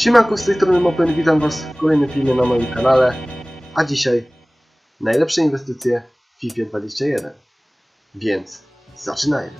Siemanko, z tej strony Mopen, witam Was w kolejnym filmie na moim kanale. A dzisiaj najlepsze inwestycje w FIFA 21. Więc zaczynajmy.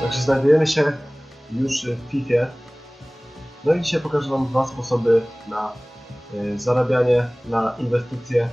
Także znajdujemy się już w FIFA. No i dzisiaj pokażę Wam dwa sposoby na y, zarabianie, na inwestycje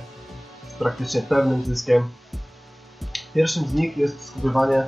z praktycznie pewnym zyskiem. Pierwszym z nich jest skupywanie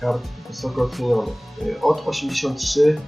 kart wysoko ocenionych. Od 83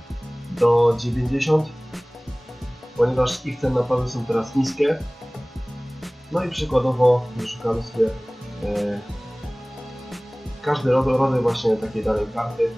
do 90, ponieważ ich ceny naprawdę są teraz niskie. No i przykładowo szukamy sobie y, każdy rodzaj, rodzaj właśnie takiej danej karty.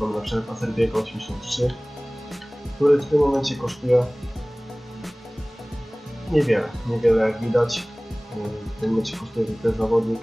Mamy na przykład Acerbiego 83, który w tym momencie kosztuje niewiele, niewiele jak widać. Y, W tym momencie kosztuje ten zawodnik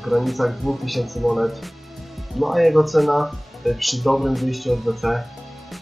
w granicach 2000 monet. No a jego cena y, przy dobrym wyjściu SBC,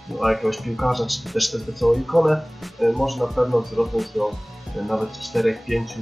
no a jakiegoś piłkarza, czy też SBC ikonę, y, może na pewno wzrosnąć do y, nawet 4-5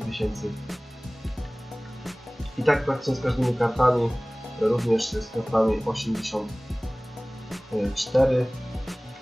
tysięcy. I tak praktycznie z każdymi kartami, również z kartami 84,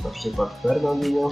na przykład Fernandinho.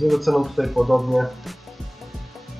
Z jego ceną tutaj podobnie.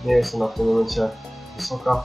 Nie jest ona w tym momencie wysoka.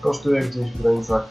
Kosztuje gdzieś w granicach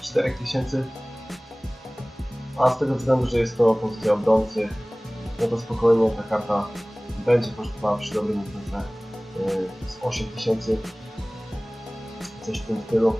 4000. A z tego względu, że jest to pozycja obrońcy, no to spokojnie ta karta będzie kosztowała przy dobrym biznesie z 8000 coś w tym stylu.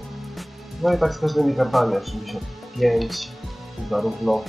No i tak z każdymi kartami 85 zarówno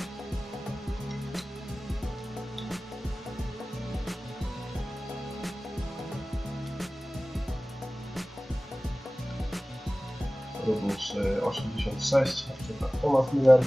również y, 86 na przykład Thomas Miller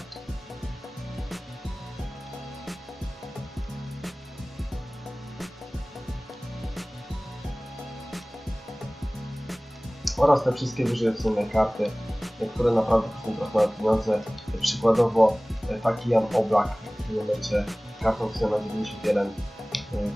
oraz te wszystkie wyżej karty, e, które naprawdę kosztują trochę na pieniądze. E, Przykładowo e, taki Jan Oblak w tym momencie kartą cena 91 e,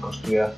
kosztuje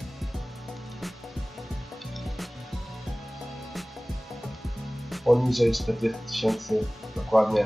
poniżej 40 tysięcy dokładnie.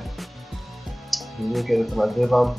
W kiedy to nagrywam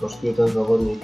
kosztuje ten zawodnik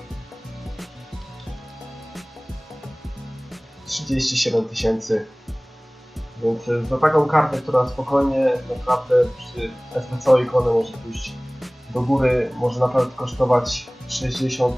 37 tysięcy więc y, za taką kartę, która spokojnie naprawdę przy SPC ikonę może pójść do góry, może naprawdę kosztować 60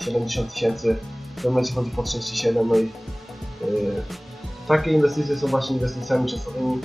70 tysięcy. W tym momencie chodzi po 37, no i yy, takie inwestycje są właśnie inwestycjami czasowymi,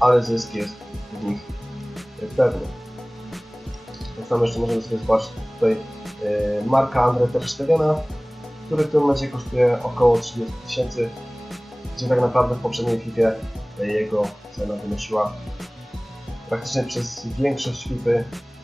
ale zysk jest w nich pewny. Tak samo jeszcze możemy sobie zobaczyć tutaj yy, marka Andre Ter Stegena, który w tym momencie kosztuje około 30 tysięcy, gdzie tak naprawdę w poprzedniej FIFA jego cena wynosiła praktycznie przez większość FIFA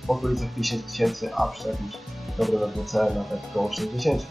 w okolicach 50 tysięcy, a przy jakimś dobrym NPC nawet około 60.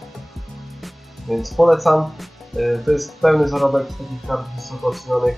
Więc polecam. Y, To jest pełny zarobek z takich kart wysoko ocenionych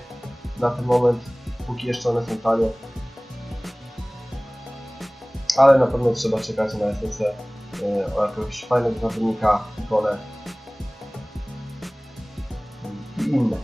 na ten moment, póki jeszcze one są tanie. Ale na pewno trzeba czekać na STC y, o jakiegoś fajnego zawodnika, ikonę i inne.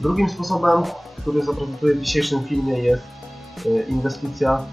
Drugim sposobem, który zaprezentuję w dzisiejszym filmie jest y, inwestycja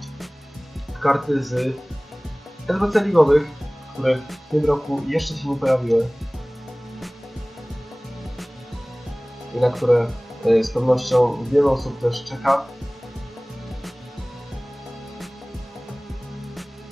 w karty z SBC ligowych, które w tym roku jeszcze się nie pojawiły i na które y, z pewnością wiele osób też czeka.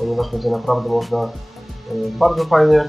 Ponieważ będzie naprawdę można y, bardzo fajnie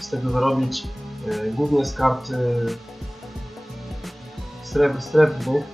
z tego zarobić, y, głównie z kart srebr, srebrnych.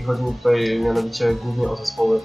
I chodzi mi tutaj mianowicie głównie o zespoły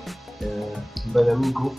Benjaminków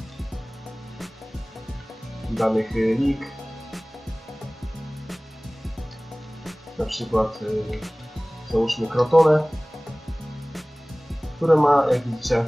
danych lig. Na przykład załóżmy Crotone, które ma, jak widzicie,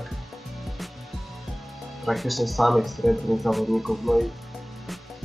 praktycznie samych srebrnych zawodników. No i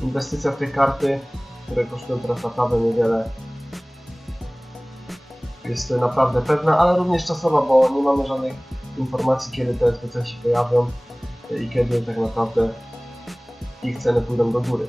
inwestycja w te karty, które kosztują teraz naprawdę niewiele, jest naprawdę pewna, ale również czasowa, bo nie mamy żadnych informacji, kiedy te SBC się pojawią i kiedy tak naprawdę ich ceny pójdą do góry.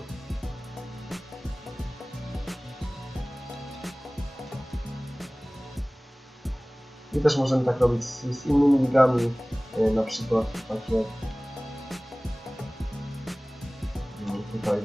I też możemy tak robić z, z innymi ligami, e, na przykład takie tutaj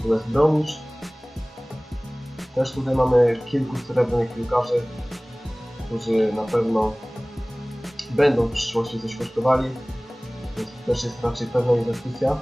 West Bromwich. Też tutaj mamy kilku srebrnych piłkarzy, którzy na pewno będą w przyszłości coś kosztowali, więc też jest raczej pewna inwestycja.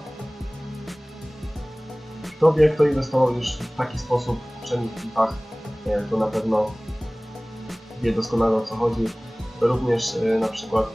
Kto wie, kto inwestował już w taki sposób w poprzednich klipach, e, to na pewno wie doskonale o co chodzi. Również e, na przykład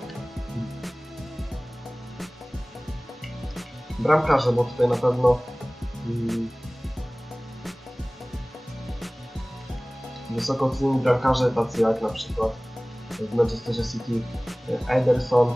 bramkarze, bo tutaj na pewno mm, wysoko ocenieni bramkarze, tacy jak na przykład w Manchesterze City e, Ederson,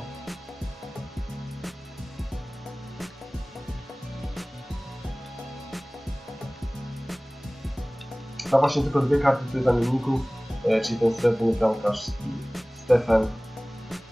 Ma właśnie tylko dwie karty tutaj zamienników, e, czyli ten srebrny bramkarz i Stefan.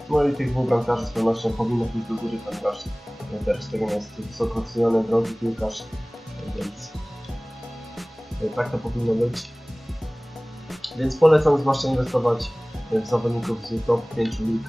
No i tych dwóch bramkarzy z pewnością powinno pójść do góry, ponieważ też tego jest wysoko oceniony, drogi piłkarz, więc e, tak to powinno być. Więc polecam zwłaszcza inwestować w zawodników z top 5 lig,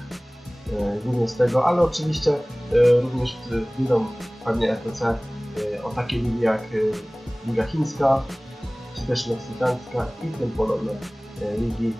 e, głównie z tego, ale oczywiście e, również w- wyjdą pewnie ETC e, o takie ligi jak Liga Chińska, czy też meksykańska i tym podobne ligi.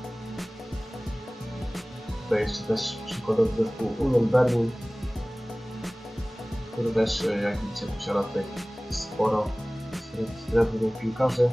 Tutaj jeszcze też przykładowy zespół Union Berlin, który też, e, jak widzicie, posiada tutaj sporo sre- srebrnych piłkarzy.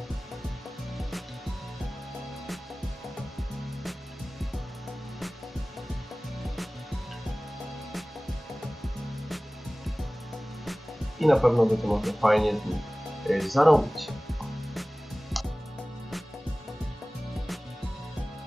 I na pewno będzie można fajnie z nich e, zarobić.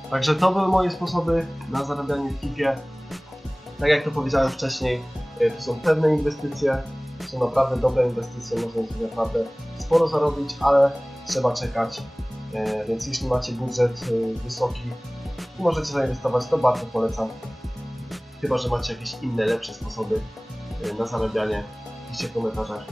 Także to były moje sposoby na zarabianie w FIFA. Tak jak to powiedziałem wcześniej, y, to są pewne inwestycje, to są naprawdę dobre inwestycje, można nich naprawdę sporo zarobić, ale trzeba czekać. Y, Więc jeśli macie budżet y, wysoki i możecie zainwestować, to bardzo polecam. Chyba, że macie jakieś inne, lepsze sposoby na zarabianie, piszcie w komentarzach.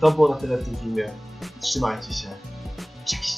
To było na tyle w tym filmie. Trzymajcie się. Cześć!